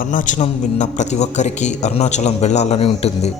అరుణాచలం విన్న ప్రతి ఒక్కరికి అరుణాచలం వెళ్ళాలని ఉంటుంది.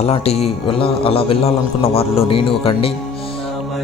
అలాంటి వెళ్ళ అలా వెళ్ళాలనుకున్న వారిలో నేను ఒకడిని.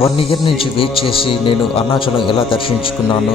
వన్ ఇయర్ నుంచి వెయిట్ చేసి నేను అరుణాచలం ఎలా దర్శించుకున్నాను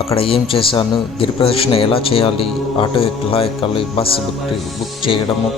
అక్కడ ఏం చేశాను గిరి ప్రదక్షిణ ఎలా చేయాలి ఆటో ఎలా ఎక్కాలి బస్సు బుక్ బుక్ చేయడము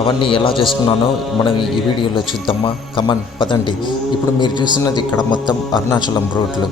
అవన్నీ ఎలా చేసుకున్నానో మనం ఈ వీడియోలో చూద్దామా? కమన్ పదండి. ఇప్పుడు మీరు చూస్తున్నది ఇక్కడ మొత్తం అరుణాచలం రోడ్లు.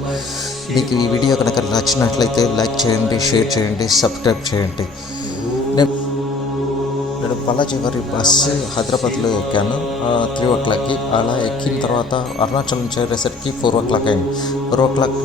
మీకు ఈ వీడియో కనుక నచ్చినట్లయితే లైక్ చేయండి షేర్ చేయండి సబ్స్క్రైబ్ చేయండి. నేను బాలాజీ బస్సు హైదరాబాద్లో ఎక్కాను. త్రీ ఓ క్లాక్కి అలా ఎక్కిన తర్వాత అరుణాచలం చేరేసరికి ఫోర్ ఓ క్లాక్ అయింది. ఫోర్ ఓ క్లాక్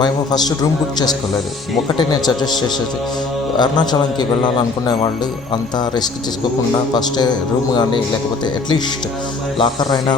మేము ఫస్ట్ రూమ్ బుక్ చేసుకోలేదు. ఒకటే నేను సజెస్ట్ చేసేది అరుణాచలంకి వెళ్ళాలనుకునే వాళ్ళు అంత రిస్క్ తీసుకోకుండా ఫస్టే రూమ్ కానీ లేకపోతే అట్లీస్ట్ లాకర్ అయినా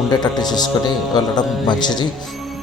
ఉండేటట్టు చేసుకొని వెళ్ళడం మంచిది.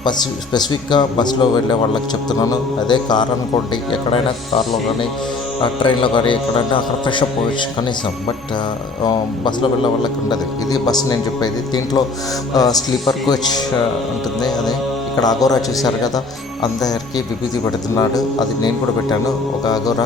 బస్ స్పెసిఫిక్గా బస్సులో వెళ్ళే వాళ్ళకి చెప్తున్నాను. అదే కార్ అనుకోండి ఎక్కడైనా కార్లో కానీ ట్రైన్లో కానీ ఎక్కడంటే అక్కడ ఫ్రెష్ అప్ పోవచ్చు కనీసం. బట్ బస్సులో వెళ్ళే వాళ్ళకి ఉండదు. ఇది బస్సు నేను చెప్పేది. దీంట్లో స్లీపర్ కోచ్ ఉంటుంది. అదే. ఇక్కడ అగోరా చూశారు కదా అందరికీ విభూతి పెడుతున్నాడు. అది నేను కూడా పెట్టాను ఒక అగోరా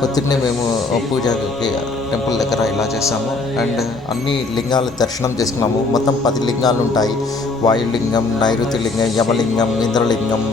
పొద్దున్నే మేము పూజకి టెంపుల్ దగ్గర ఇలా చేసాము అండ్ అన్ని లింగాల దర్శనం చేసుకున్నాము. మొత్తం పది లింగాలు ఉంటాయి. వాయులింగం నైరుతి లింగం యమలింగం ఇంద్రలింగం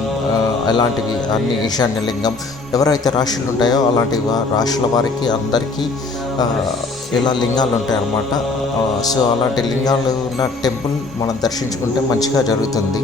అలాంటివి అన్ని ఈశాన్య లింగం ఎవరైతే రాశులు ఉంటాయో అలాంటి రాశుల వారికి అందరికీ ఇలా లింగాలు ఉంటాయి అన్నమాట సో అలాంటి లింగాలు ఉన్న టెంపుల్ మనం దర్శించుకుంటే మంచిగా జరుగుతుంది.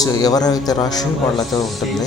సో ఎవరైతే రాష్ట్రం వాళ్ళతో ఉంటుంది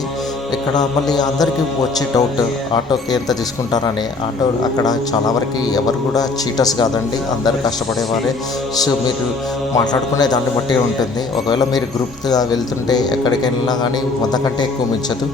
ఇక్కడ మళ్ళీ అందరికీ వచ్చే డౌట్ ఆటోకి ఎంత తీసుకుంటారని ఆటో అక్కడ చాలా వరకు ఎవరు కూడా చీటర్స్ కాదండి అందరు కష్టపడేవారే. సో మీరు మాట్లాడుకునే దాన్ని బట్టి ఉంటుంది. ఒకవేళ మీరు గ్రూప్గా వెళ్తుంటే ఎక్కడికి వెళ్ళినా కానీ వంద కంటే ఎక్కువ మించదు.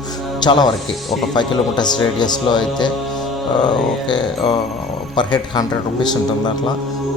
చాలా వరకు ఒక ఫైవ్ కిలోమీటర్స్ రేడియస్లో అయితే okay per head hundred rupees ఉంటుంది అట్లా.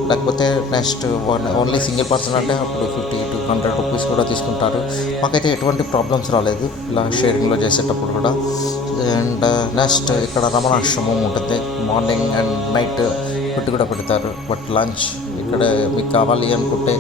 లేకపోతే next one only single person అంటే అప్పుడు ఫిఫ్టీ టు హండ్రెడ్ రూపీస్ కూడా తీసుకుంటారు. మాకైతే ఎటువంటి ప్రాబ్లమ్స్ రాలేదు. ఇలా షేరింగ్లో చేసేటప్పుడు కూడా. అండ్ నెక్స్ట్ uh, ఇక్కడ రమణాశ్రమం ఉంటుంది. మార్నింగ్ అండ్ నైట్ ఫుడ్ కూడా పెడతారు. బట్ లంచ్ ఇక్కడ మీకు కావాలి అనుకుంటే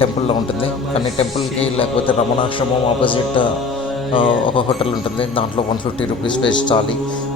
టెంపుల్లో ఉంటుంది. కానీ టెంపుల్కి లేకపోతే రమణాశ్రమం ఆపోజిట్ ఒక హోటల్ ఉంటుంది. దాంట్లో వన్ ఫిఫ్టీ రూపీస్ వేస్ట్ చాలి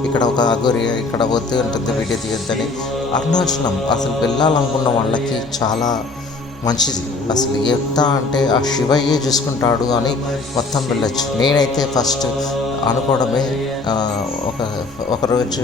ఇక్కడ ఒక అగోరి ఇక్కడ వద్దు ఉంటుంది వీడియో తీయొద్దని. అరుణాచలం అసలు వెళ్ళాలనుకున్న వాళ్ళకి చాలా మంచిది. అసలు ఎంత అంటే ఆ శివయ్యే చూసుకుంటాడు అని మొత్తం వెళ్ళచ్చు. నేనైతే ఫస్ట్ అనుకోవడమే ఒక ఒకరోజు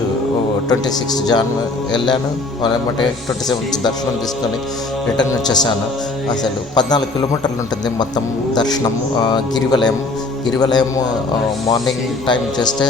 ట్వంటీ సిక్స్త్ జాన్ వెళ్ళాను. ఏమంటే ట్వంటీ సెవెంత్ దర్శనం తీసుకొని రిటర్న్ వచ్చేసాను. అసలు పద్నాలుగు కిలోమీటర్లు ఉంటుంది మొత్తం దర్శనం. గిరివలయం. గిరివలయం మార్నింగ్ టైం చేస్తే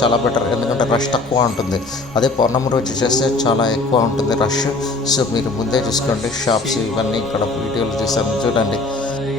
చాలా బెటర్. ఎందుకంటే రష్ తక్కువ ఉంటుంది. అదే పౌర్ణమి రోజు చేస్తే చాలా ఎక్కువ ఉంటుంది రష్. సో మీరు ముందే చూసుకోండి. షాప్స్ ఇవన్నీ ఇక్కడ వీడియోలు చూసాను చూడండి.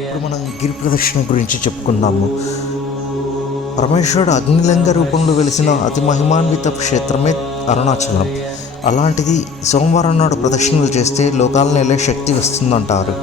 ఇప్పుడు మనం గిరి ప్రదక్షిణ గురించి చెప్పుకున్నాము పరమేశ్వరుడు అగ్నిలింగ రూపంలో వెలిసిన అతి మహిమాన్విత క్షేత్రమే అరుణాచలం. అలాంటిది సోమవారం నాడు ప్రదక్షిణలు చేస్తే లోకాలను వెళ్ళే శక్తి వస్తుందంటారు.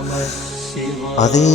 అదే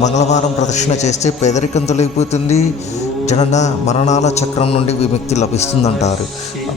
మంగళవారం ప్రదక్షిణ చేస్తే పేదరికం తొలగిపోతుంది. జనన మరణాల చక్రం నుండి విముక్తి లభిస్తుందంటారు.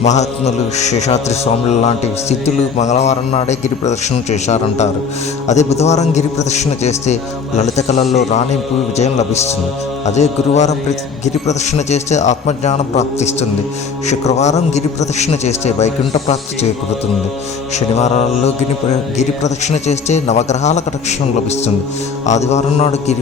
మహాత్ములు శేషాద్రి స్వాములు లాంటి సిద్ధులు మంగళవారం నాడే గిరి ప్రదక్షిణ చేశారంటారు. అదే బుధవారం గిరి ప్రదక్షిణ చేస్తే లలిత కళల్లో రాణింపు విజయం లభిస్తుంది. అదే గురువారం ప్రతి గిరి ప్రదక్షిణ చేస్తే ఆత్మజ్ఞానం ప్రాప్తిస్తుంది. శుక్రవారం గిరి ప్రదక్షిణ చేస్తే వైకుంఠ ప్రాప్తి చేకూరుతుంది. శనివారాల్లో గిరి ప్ర- గిరి ప్రదక్షిణ చేస్తే నవగ్రహాల కటక్షణం లభిస్తుంది. ఆదివారం నాడు గిరి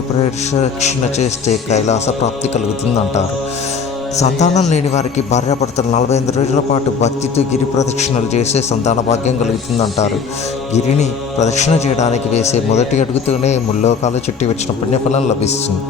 ప్రదక్షిణ చేస్తే కైలాస ప్రాప్తి కలుగుతుందంట కలుగుతుందంటారు సంతానం లేని వారికి భార్యాభర్తలు నలభై ఎనిమిది రోజుల పాటు భక్తితో గిరి ప్రదక్షిణలు చేసే సంతాన భాగ్యం కలుగుతుందంటారు. గిరిని ప్రదక్షిణ చేయడానికి వేసే మొదటి అడుగుతోనే ముల్లోకాలు చుట్టి వచ్చిన పుణ్యఫలం లభిస్తుంది.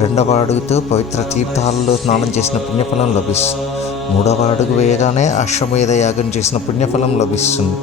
రెండవ అడుగుతో పవిత్ర తీర్థాలలో స్నానం చేసిన పుణ్యఫలం లభిస్తుంది. మూడవ అడుగు వేయగానే అశ్వమేధ యాగం చేసిన పుణ్యఫలం లభిస్తుంది.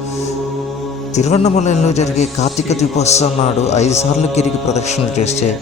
తిరువన్నమలయంలో జరిగే కార్తీక దీపోత్సవం నాడు ఐదు సార్లు గిరికి ప్రదక్షిణలు చేస్తే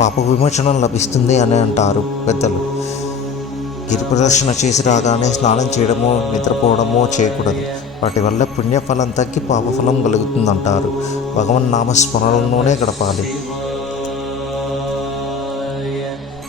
పాప విమోచనం లభిస్తుంది అని అంటారు పెద్దలు. గిరి ప్రదర్శన చేసి రాగానే స్నానం చేయడమో నిద్రపోవడమో చేయకూడదు. వాటి వల్ల పుణ్యఫలం తగ్గి పాపఫలం కలుగుతుందంటారు. భగవన్ నామస్మరణలోనే గడపాలి.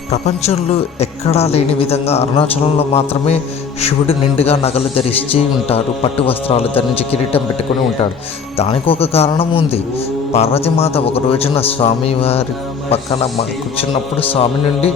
ప్రపంచంలో ఎక్కడా లేని విధంగా అరుణాచలంలో మాత్రమే శివుడు నిండుగా నగలు ధరించి ఉంటాడు. పట్టు వస్త్రాలు ధరించి కిరీటం పెట్టుకొని ఉంటాడు. దానికి ఒక కారణం ఉంది. పార్వతీమాత ఒక రోజున స్వామివారి పక్కన కూర్చున్నప్పుడు స్వామి నుండి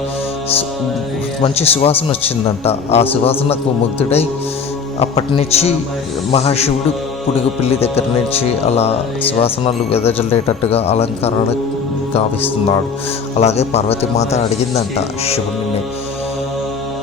మంచి సువాసన వచ్చిందంట. ఆ సువాసనకు ముగ్ధుడై అప్పటి నుంచి మహాశివుడు పుడుగు పిల్లి దగ్గర నుంచి అలా సువాసనలు వెదజల్లేటట్టుగా అలంకరణ గావిస్తున్నాడు. అలాగే పార్వతీమాత అడిగిందంట శివుడిని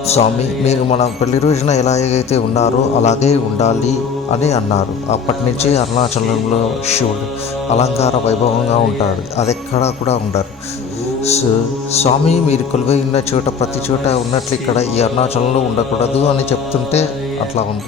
స్వామి మీరు మన పెళ్ళి రోజున ఎలాగైతే ఉన్నారో అలాగే ఉండాలి అని అన్నారు. అప్పటి నుంచి అరుణాచలంలో శివుడు అలంకార వైభవంగా ఉంటాడు. అది ఎక్కడా కూడా ఉండరు. సో స్వామి మీరు కొలువై ఉన్న చోట ప్రతి చోట ఉన్నట్లు ఇక్కడ ఈ అరుణాచలంలో ఉండకూడదు అని చెప్తుంటే అట్లా ఉంది.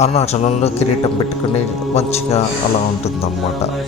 అరుణాచలంలో కిరీటం పెట్టుకుని మంచిగా అలా ఉంటుందన్నమాట.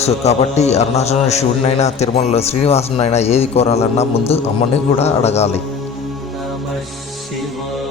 సో కాబట్టి అరుణాచలం శివుడినైనా తిరుమలలో శ్రీనివాసునైనా ఏది కోరాలన్నా ముందు అమ్మని కూడా అడగాలి. Máxima.